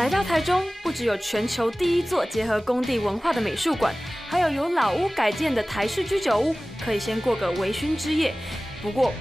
来到台中，不只有全球第一座结合工地文化的美术馆，还有由老屋改建的台式居酒屋，可以先过个微醺之夜。不过，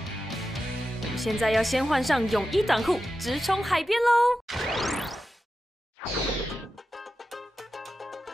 我们现在要先换上泳衣短裤，直冲海边喽！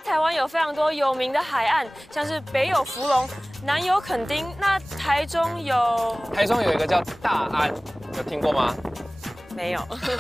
台湾有非常多有名的海岸，像是北有福隆，南有垦丁，那台中有台中有一个叫大安，有听过吗？没有？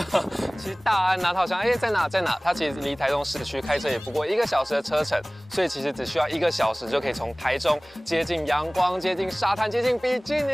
其实大安那套想，哎，在哪在哪？它其实离台中市区开车也不过一个小时的车程，所以其实只需要一个小时就可以从台中接近阳光、接近沙滩、接近比基尼。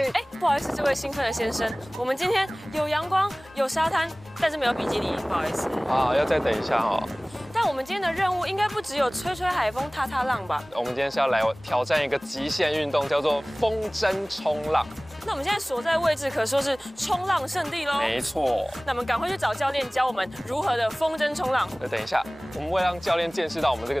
哎，不好意思，这位兴奋的先生，我们今天有阳光、有沙滩，但是没有比基尼，不好意思。啊，要再等一下哦。但我们今天的任务应该不只有吹吹海风、踏踏浪吧？我们今天是要来挑战一个极限运动，叫做风筝冲浪。那我们现在所在位置可说是冲浪圣地喽。没错。那我们赶快去找教练教我们如何的风筝冲浪。那等一下，我们为了让教练见识到我们这个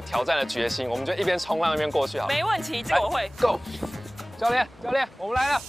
挑战的决心，我们就一边冲浪一边过去好。没问题，这我会。Go，教练，教练，我们来了。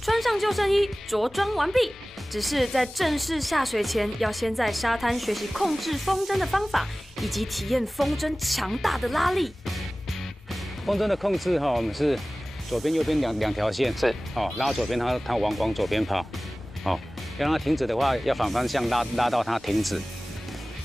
穿上救生衣，着装完毕。只是在正式下水前，要先在沙滩学习控制风筝的方法，以及体验风筝强大的拉力。风筝的控制哈，我们是。左边、右边两两条线。是，哦，拉左边，它它往往左边跑，哦，要让它停止的话，要反方向拉拉到它停止，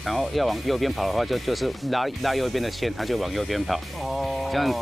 然后要往右边跑的话，就就是拉拉右边的线，它就往右边跑，哦，这样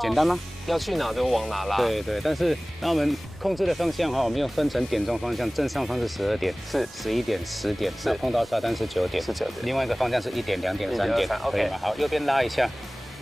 简单吗？要去哪就往哪拉。对对，但是那我们控制的方向哈，我们又分成点钟方向，正上方是十二点，是。十一点、十点，是。碰到沙滩是九点，是九点，另外一个方向是一点、两点、三点可以吗？好，右边拉一下，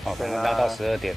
好，可能拉到十二点，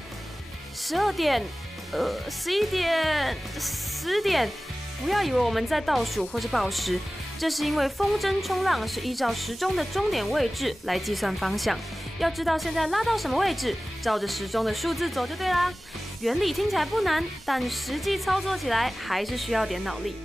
十二点。呃，十一点、十点，不要以为我们在倒数或是报时，这是因为风筝冲浪是依照时钟的终点位置来计算方向。要知道现在拉到什么位置，照着时钟的数字走就对啦。原理听起来不难，但实际操作起来还是需要点脑力。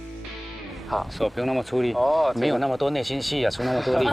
好，手不用那么出力哦，没有那么多内心戏啊，出那么多力。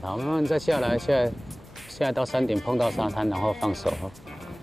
好，慢慢再下来，现在现在到山顶碰到沙滩，然后放手。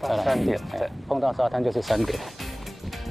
三点，对，碰到沙滩就是三点，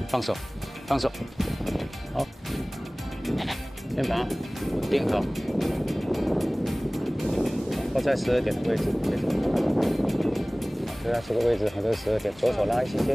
放手，放手，好，先把稳定好，放在十二点的位置，就在这个位置，好，这是十二点，左手拉一些些，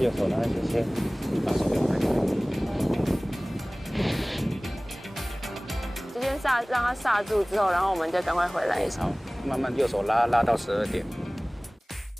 右手拉一些些，把手放开。直接刹，让它刹住之后，然后我们再赶快回来。好，慢慢右手拉，拉到十二点。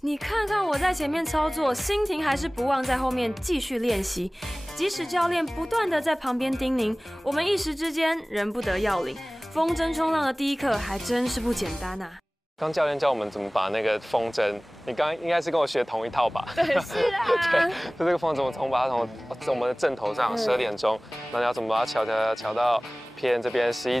你看看我在前面操作，心婷还是不忘在后面继续练习。即使教练不断的在旁边叮咛，我们一时之间人不得要领。风筝冲浪的第一课还真是不简单呐。刚教练教我们怎么把那个风筝，你刚刚应该是跟我学同一套吧？对，是啊。对，就这个风筝从把它从从我们的正头上十二点钟，那你要怎么把它调调调到偏这边十一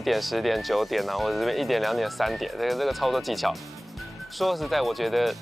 点、十点、九点呢？或者这边一点、两点、三点，这个这个操作技巧，说实在，我觉得。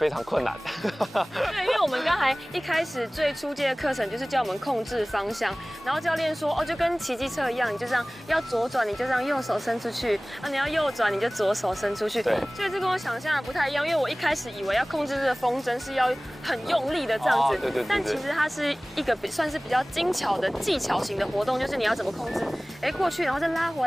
非常困难。对，因为我们刚才一开始最初阶的课程就是叫我们控制方向，然后教练说，哦，就跟骑机车一样，你就这样要左转，你就这样右手伸出去；啊，你要右转，你就左手伸出去。对，所以这跟我想象的不太一样，因为我一开始以为要控制这个风筝是要很用力的这样子，对对。但其实它是一个算是比较精巧的技巧型的活动，就是你要怎么控制，哎，过去然后再拉回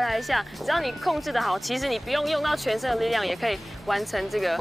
来一下，只要你控制的好，其实你不用用到全身的力量也可以完成这个。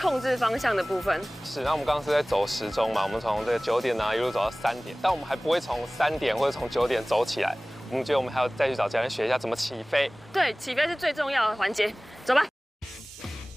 控制方向的部分是，那我们刚刚是在走时钟嘛？我们从这个九点呢一路走到三点，但我们还不会从三点或者从九点走起来。我们觉得我们还要再去找教练学一下怎么起飞。对，起飞是最重要的环节。走吧。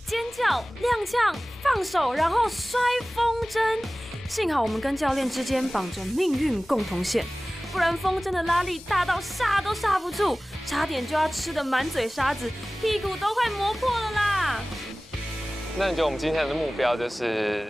尖叫、踉跄、放手，然后摔风筝。幸好我们跟教练之间绑着命运共同线，不然风筝的拉力大到刹都刹不住，差点就要吃的满嘴沙子，屁股都快磨破了啦。那你觉得我们今天的目标就是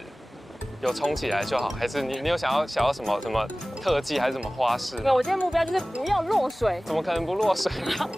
有冲起来就好，还是你你有想要想要什么什么特技还是什么花式？没有，我今天目标就是不要落水。怎么可能不落水？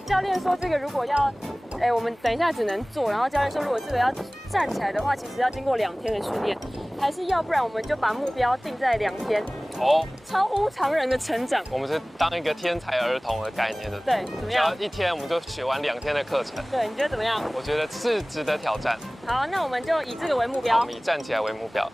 教练说这个如果要，哎，我们等一下只能做。然后教练说如果这个要站起来的话，其实要经过两天的训练，还是要不然我们就把目标定在两天。哦，超乎常人的成长。我们是当一个天才儿童的概念的。对，怎么样？一天我们就学完两天的课程。对，你觉得怎么样？我觉得是值得挑战。好，那我们就以这个为目标，以站起来为目标。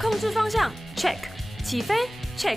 控制方向，check；起飞，check；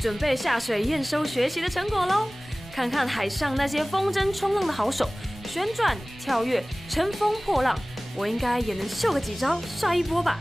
准备下水验收学习的成果喽。看看海上那些风筝冲浪的好手，旋转、跳跃、乘风破浪，我应该也能秀个几招，帅一波吧。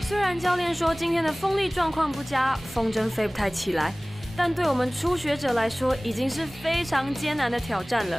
虽然教练说今天的风力状况不佳，风筝飞不太起来，但对我们初学者来说，已经是非常艰难的挑战了。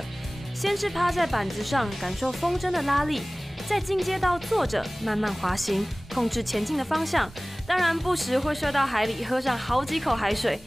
先是趴在板子上感受风筝的拉力，再进阶到坐着慢慢滑行，控制前进的方向。当然，不时会摔到海里，喝上好几口海水。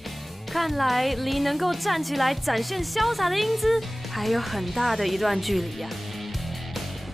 看来离能够站起来展现潇洒的英姿，还有很大的一段距离呀。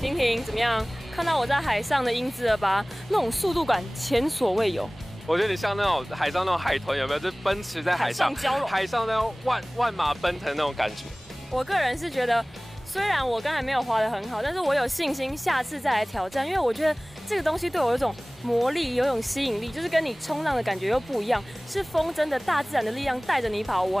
婷婷，怎么样？看到我在海上的英姿了吧？那种速度感前所未有。我觉得你像那种海上那种海豚，有没有？就奔驰在海上，海上那种万万马奔腾那种感觉。我个人是觉得，虽然我刚才没有滑得很好，但是我有信心下次再来挑战，因为我觉得这个东西对我有种魔力，有种吸引力，就是跟你冲浪的感觉又不一样，是风筝的大自然的力量带着你跑，我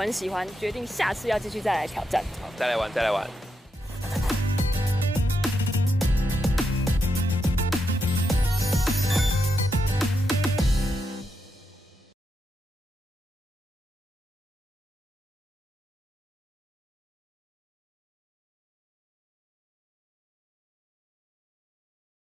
很喜欢，决定下次要继续再来挑战。好，再来玩，再来玩。